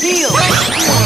Heal.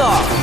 off.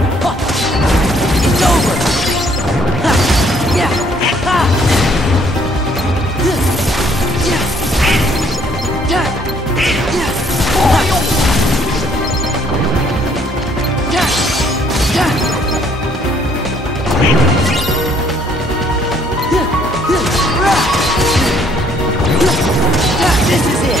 This is it.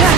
Yeah.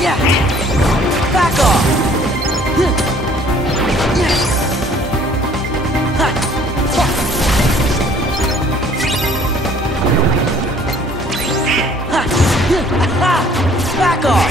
Yeah. Back off. Back off!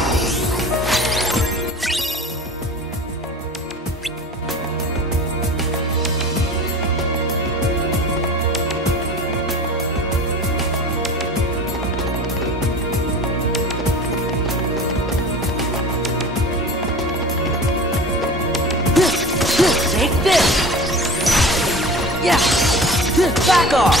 Back off!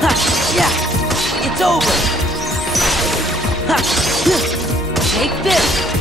Ha! Yeah! It's over! Ha! Take this!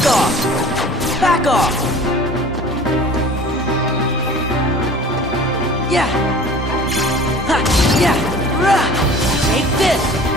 Back off! Back off! Yeah! Ha! Yeah! Rah! Take this!